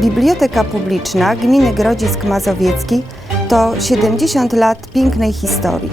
Biblioteka Publiczna Gminy Grodzisk Mazowiecki to 70 lat pięknej historii.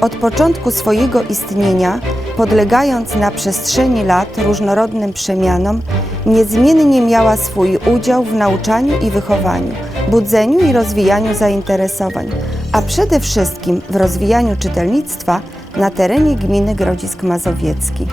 Od początku swojego istnienia, podlegając na przestrzeni lat różnorodnym przemianom, niezmiennie miała swój udział w nauczaniu i wychowaniu, budzeniu i rozwijaniu zainteresowań, a przede wszystkim w rozwijaniu czytelnictwa na terenie gminy Grodzisk Mazowiecki.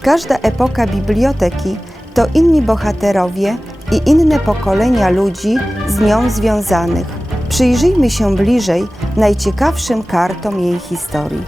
Każda epoka biblioteki to inni bohaterowie i inne pokolenia ludzi z nią związanych. Przyjrzyjmy się bliżej najciekawszym kartom jej historii.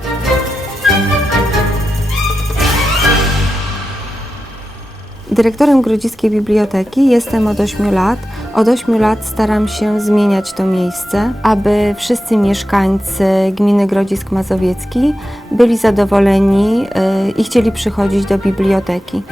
Dyrektorem Grodziskiej Biblioteki jestem od 8 lat. Od 8 lat staram się zmieniać to miejsce, aby wszyscy mieszkańcy gminy Grodzisk Mazowiecki byli zadowoleni y, i chcieli przychodzić do biblioteki.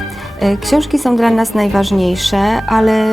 Y, Książki są dla nas najważniejsze, ale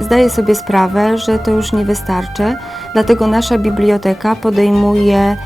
zdaję sobie sprawę, że to już nie wystarczy, dlatego nasza biblioteka podejmuje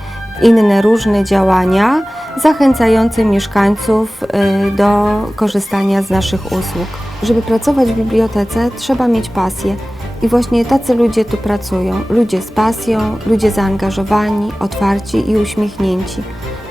inne różne działania zachęcające mieszkańców y, do korzystania z naszych usług. Żeby pracować w bibliotece, trzeba mieć pasję. I właśnie tacy ludzie tu pracują. Ludzie z pasją, ludzie zaangażowani, otwarci i uśmiechnięci.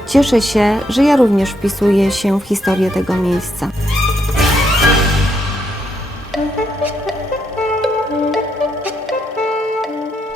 Cieszę się, że ja również wpisuję się w historię tego miejsca.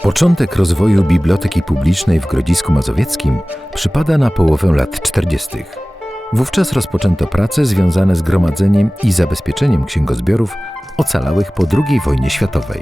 Początek rozwoju biblioteki publicznej w Grodzisku Mazowieckim przypada na połowę lat 40. Wówczas rozpoczęto prace związane z gromadzeniem i zabezpieczeniem księgozbiorów ocalałych po II wojnie światowej.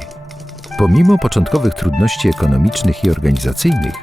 Pomimo początkowych trudności ekonomicznych i organizacyjnych,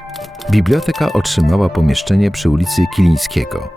biblioteka otrzymała pomieszczenie przy ulicy Kilińskiego.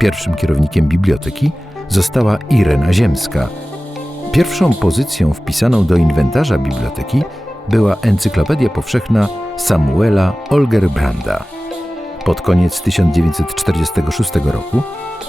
Pierwszym kierownikiem biblioteki została Irena Ziemska. Pierwszą pozycją wpisaną do inwentarza biblioteki była Encyklopedia Powszechna Samuela Olgerbranda. Pod koniec 1946 roku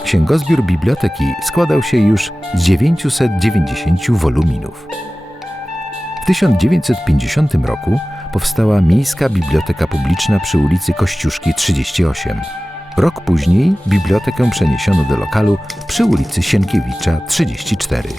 księgozbiór biblioteki składał się już z 990 woluminów. W 1950 roku powstała Miejska Biblioteka Publiczna przy ulicy Kościuszki 38. Rok później bibliotekę przeniesiono do lokalu przy ulicy Sienkiewicza 34.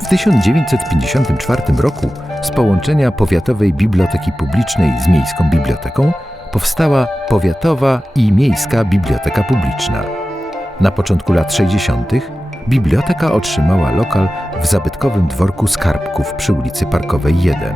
W 1954 roku z połączenia Powiatowej Biblioteki Publicznej z Miejską Biblioteką powstała Powiatowa i Miejska Biblioteka Publiczna. Na początku lat 60. biblioteka otrzymała lokal w zabytkowym dworku skarbków przy ulicy Parkowej 1.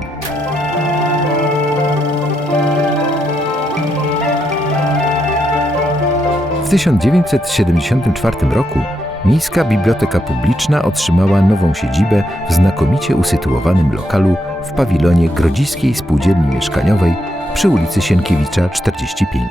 W 1974 roku Miejska Biblioteka Publiczna otrzymała nową siedzibę w znakomicie usytuowanym lokalu w pawilonie Grodziskiej Spółdzielni Mieszkaniowej przy ulicy Sienkiewicza 45.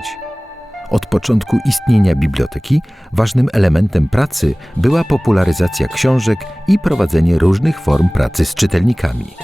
Od początku istnienia biblioteki ważnym elementem pracy była popularyzacja książek i prowadzenie różnych form pracy z czytelnikami.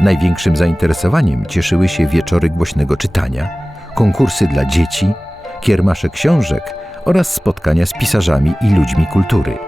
Największym zainteresowaniem cieszyły się wieczory głośnego czytania, konkursy dla dzieci, kiermasze książek oraz spotkania z pisarzami i ludźmi kultury.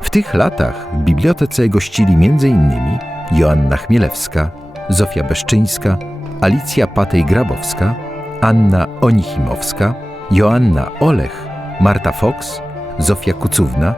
W tych latach w bibliotece gościli m.in. Joanna Chmielewska, Zofia Beszczyńska, Alicja Patej-Grabowska, Anna Onichimowska, Joanna Olech, Marta Fox, Zofia Kucówna,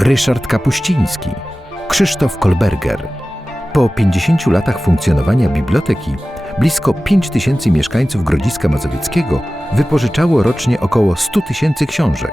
Ryszard Kapuściński, Krzysztof Kolberger. Po 50 latach funkcjonowania biblioteki blisko 5 tysięcy mieszkańców Grodziska Mazowieckiego wypożyczało rocznie około 100 tysięcy książek.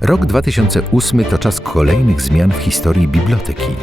Rok 2008 to czas kolejnych zmian w historii biblioteki.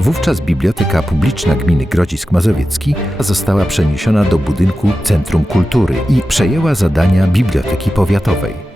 Wówczas Biblioteka Publiczna Gminy Grodzisk Mazowiecki została przeniesiona do budynku Centrum Kultury i przejęła zadania Biblioteki Powiatowej.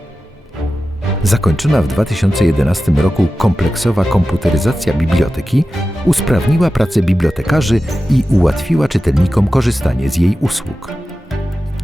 Zakończona w 2011 roku kompleksowa komputeryzacja biblioteki usprawniła pracę bibliotekarzy i ułatwiła czytelnikom korzystanie z jej usług.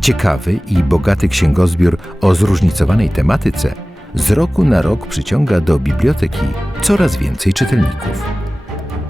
Ciekawy i bogaty księgozbiór o zróżnicowanej tematyce z roku na rok przyciąga do biblioteki coraz więcej czytelników.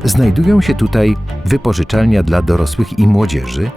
Znajdują się tutaj wypożyczalnia dla dorosłych i młodzieży,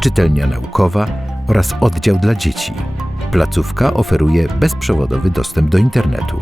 czytelnia naukowa oraz oddział dla dzieci. Placówka oferuje bezprzewodowy dostęp do internetu.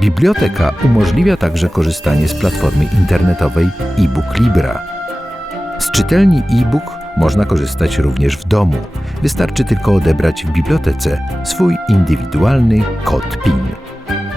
Biblioteka umożliwia także korzystanie z platformy internetowej e-book Libra. Z czytelni e-book można korzystać również w domu. Wystarczy tylko odebrać w bibliotece swój indywidualny kod PIN.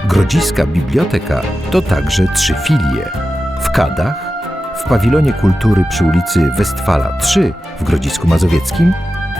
Grodziska Biblioteka to także trzy filie. W Kadach, w Pawilonie Kultury przy ulicy Westfala 3 w Grodzisku Mazowieckim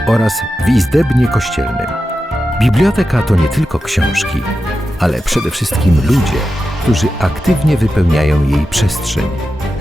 oraz w Izdebnie Kościelnym. Biblioteka to nie tylko książki, ale przede wszystkim ludzie, którzy aktywnie wypełniają jej przestrzeń.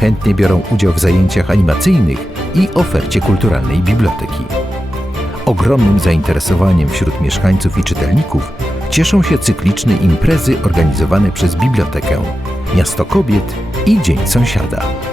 Chętnie biorą udział w zajęciach animacyjnych i ofercie kulturalnej biblioteki. Ogromnym zainteresowaniem wśród mieszkańców i czytelników cieszą się cykliczne imprezy organizowane przez bibliotekę Miasto Kobiet i Dzień Sąsiada.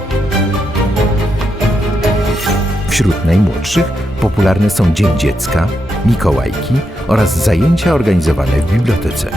Wśród najmłodszych popularne są Dzień Dziecka, Mikołajki oraz zajęcia organizowane w bibliotece.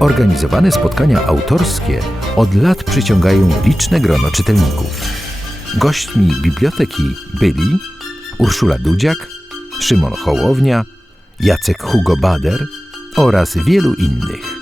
Organizowane spotkania autorskie od lat przyciągają liczne grono czytelników. Gośćmi biblioteki byli Urszula Dudziak, Szymon Hołownia, Jacek Hugo Bader oraz wielu innych.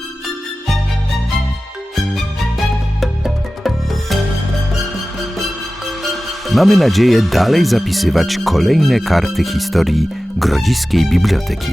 Mamy nadzieję dalej zapisywać kolejne karty historii Grodziskiej Biblioteki.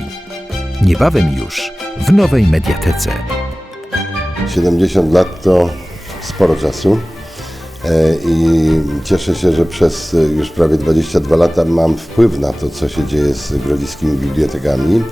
Niebawem już w nowej mediatece. 70 lat to sporo czasu e, i cieszę się, że przez e, już prawie 22 lata mam wpływ na to, co się dzieje z grodziskimi bibliotekami.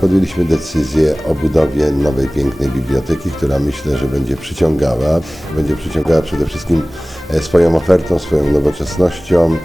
Podjęliśmy decyzję o budowie nowej, pięknej biblioteki, która myślę, że będzie przyciągała. Będzie przyciągała przede wszystkim e, swoją ofertą, swoją nowoczesnością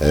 e,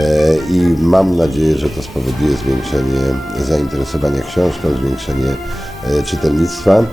i mam nadzieję, że to spowoduje zwiększenie zainteresowania książką, zwiększenie e, czytelnictwa.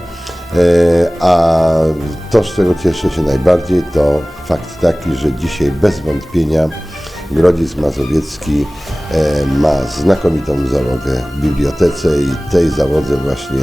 A to, z czego cieszę się najbardziej, to fakt taki, że dzisiaj bez wątpienia Grodzisk Mazowiecki e, ma znakomitą załogę w bibliotece i tej załodze właśnie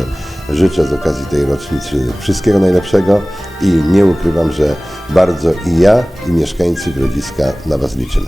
życzę z okazji tej rocznicy wszystkiego najlepszego i nie ukrywam, że bardzo i ja i mieszkańcy Grodziska na Was liczymy.